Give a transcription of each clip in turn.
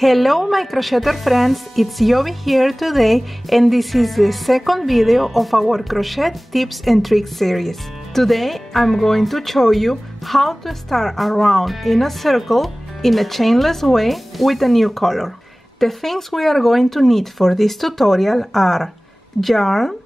Hello my crocheter friends, it's Yobi here today and this is the second video of our crochet tips and tricks series. Today I'm going to show you how to start a round in a circle in a chainless way with a new color. The things we are going to need for this tutorial are yarn,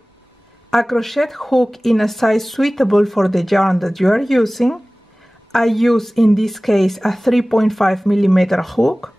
a crochet hook in a size suitable for the yarn that you are using, I use in this case a 3.5 millimeter hook,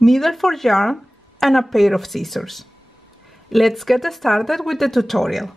needle for yarn, and a pair of scissors. Let's get started with the tutorial.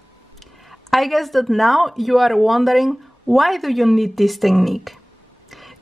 I guess that now you are wondering why do you need this technique?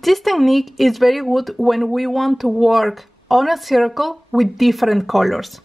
This technique is very good when we want to work on a circle with different colors.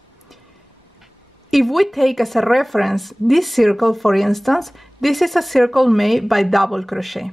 If we take as a reference this circle for instance, this is a circle made by double crochet.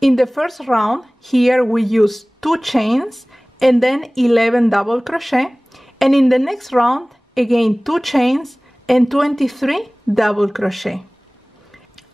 In the first round, here we use two chains and then 11 double crochet and in the next round again two chains and 23 double crochet.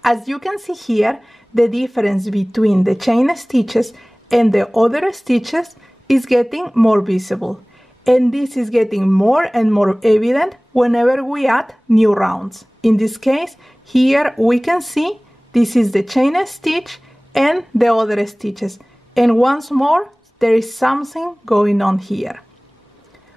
As you can see here the difference between the chain stitches and the other stitches is getting more visible and this is getting more and more evident whenever we add new rounds. In this case here we can see this is the chain stitch and the other stitches. And once more there is something going on here.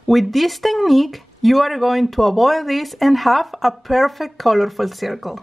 With this technique, you are going to avoid this and have a perfect colorful circle.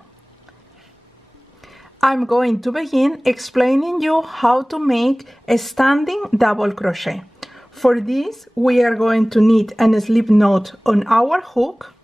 I'm going to begin explaining you how to make a standing double crochet. For this, we are going to need a slip knot on our hook,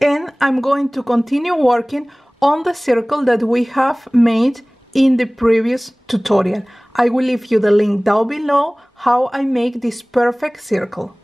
and I'm going to continue working on the circle that we have made in the previous tutorial. I will leave you the link down below how I make this perfect circle.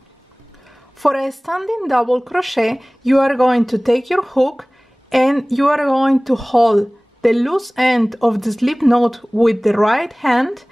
For a standing double crochet, you are going to take your hook and you are going to hold the loose end of the slip knot with the right hand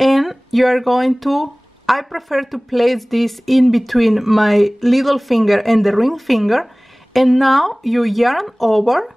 and you are going to I prefer to place this in between my little finger and the ring finger and now you yarn over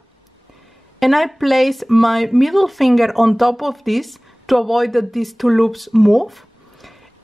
and I place my middle finger on top of this to avoid that these two loops move.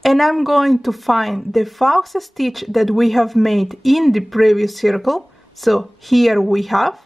And I'm going to find the fox stitch that we have made in the previous circle. So here we have.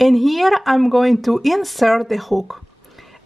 And here I'm going to insert the hook.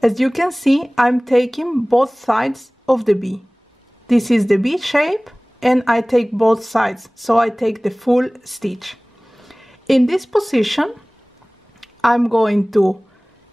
As you can see I'm taking both sides of the V this is the V shape and I take both sides. So I take the full stitch. In this position I'm going to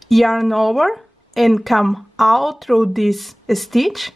yarn over and come out through this stitch.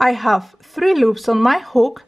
I have three loops on my hook,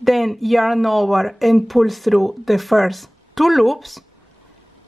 then yarn over and pull through the first two loops,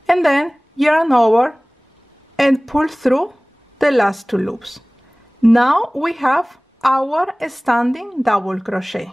and then yarn over and pull through the last two loops. Now we have our standing double crochet.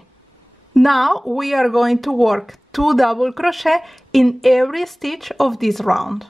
Now we are going to work two double crochet in every stitch of this round.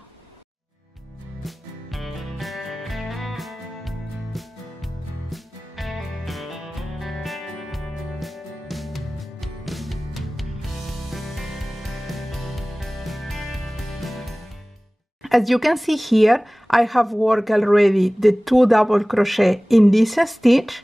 As you can see here, I have worked already the two double crochet in this stitch.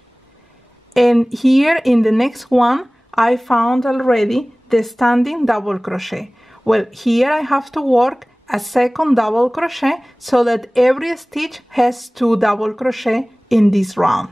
And here in the next one, I found already the standing double crochet. Well, here I have to work a second double crochet so that every stitch has two double crochet in this round.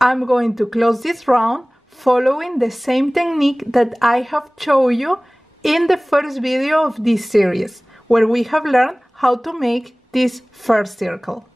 I'm going to close this round following the same technique that I have shown you in the first video of this series, where we have learned how to make this first circle.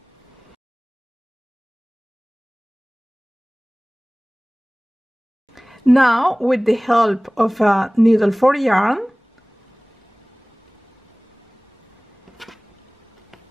Now, with the help of a needle for yarn,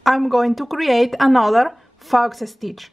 I'm going to create another fox stitch.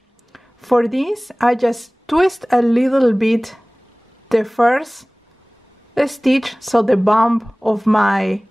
For this, I just twist a little bit the first stitch so the bump of my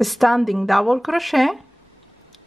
standing double crochet.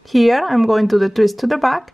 Here I'm going to the twist to the back.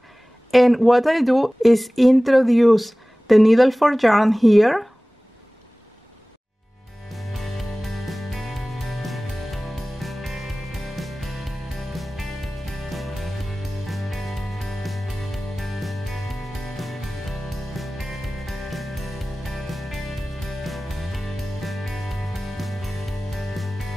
And what I do is introduce the needle for yarn here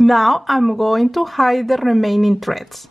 Now I'm going to hide the remaining threads.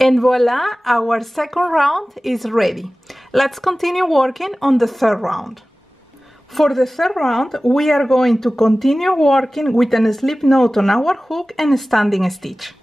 And voila, our second round is ready. Let's continue working on the third round. For the third round, we are going to continue working with a slip knot on our hook and standing stitch.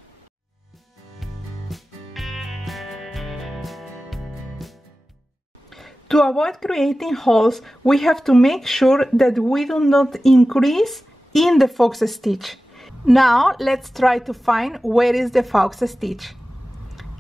To avoid creating holes, we have to make sure that we do not increase in the fox stitch. Now let's try to find where is the fox stitch.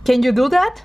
Can you do that?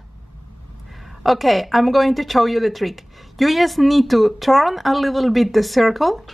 Okay, I'm going to show you the trick. You just need to turn a little bit the circle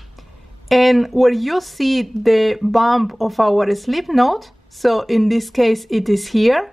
and where you see the bump of our slip knot, so in this case it is here,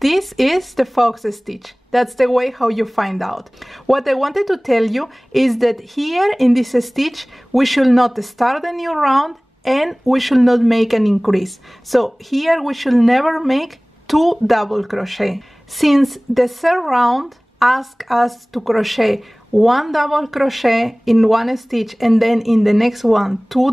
this is the fox stitch. That's the way how you find out. What I wanted to tell you is that here in this stitch, we should not start a new round and we should not make an increase. So here we should never make two double crochet. Since the third round asks us to crochet one double crochet in one stitch and then in the next one two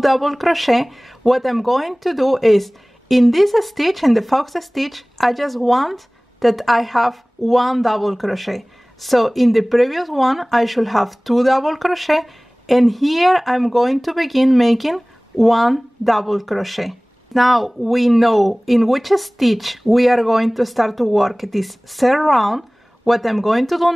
double crochet, what I'm going to do is in this stitch, in the fox stitch, I just want that I have one double crochet. So in the previous one, I should have two double crochet and here I'm going to begin making one double crochet. Now we know in which stitch we are going to start to work this third round. What I'm going to do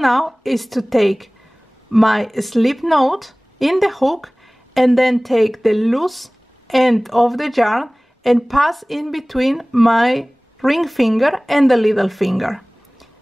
now is to take my slip knot in the hook and then take the loose end of the yarn and pass in between my ring finger and the little finger.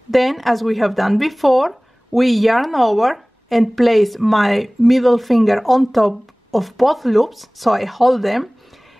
Then, as we have done before, we yarn over and place my middle finger on top of both loops, so I hold them,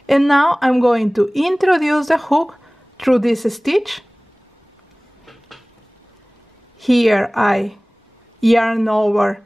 and now I'm going to introduce the hook through this stitch. Here I yarn over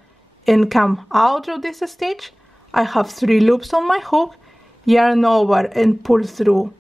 and come out of this stitch. I have three loops on my hook. Yarn over and pull through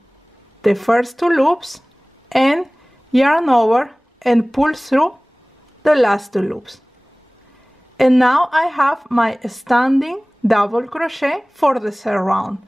the first two loops and yarn over and pull through the last two loops and now I have my standing double crochet for the third round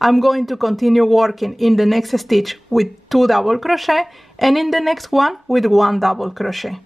I'm going to continue working in the next stitch with two double crochet and in the next one with one double crochet.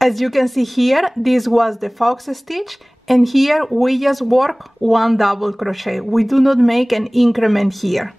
As you can see here, this was the fox stitch and here we just work one double crochet. We do not make an increment here.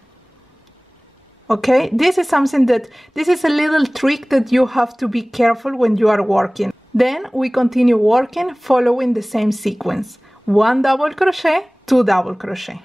Okay? This is something that this is a little trick that you have to be careful when you are working. Then we continue working following the same sequence. One double crochet two double crochet.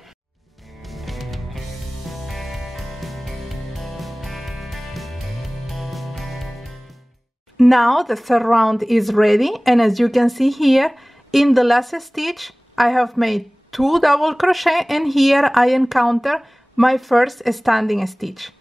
Now the third round is ready and as you can see here in the last stitch I have made two double crochet and here I encounter my first standing stitch.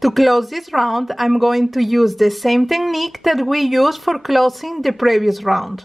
To close this round, I'm going to use the same technique that we used for closing the previous round.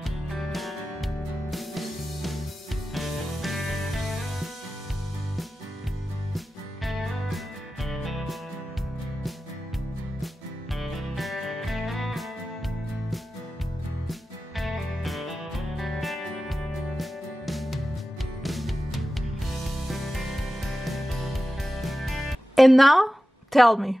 And now, tell me,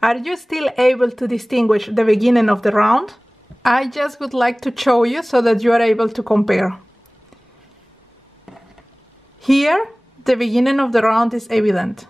are you still able to distinguish the beginning of the round? I just would like to show you so that you are able to compare. Here, the beginning of the round is evident.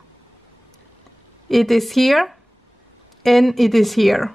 It is here and it is here.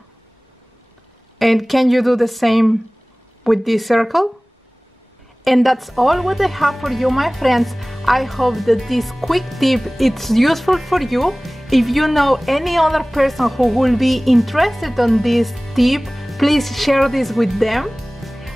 And can you do the same with this circle? And that's all what I have for you my friends. I hope that this quick tip is useful for you. If you know any other person who will be interested on this tip, please share this with them.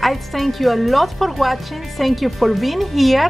I thank you a lot for watching. Thank you for being here.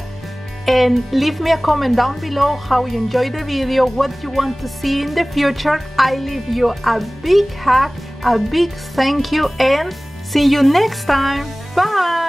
and leave me a comment down below how you enjoyed the video, what you want to see in the future. I leave you a big hug, a big thank you and see you next time. Bye!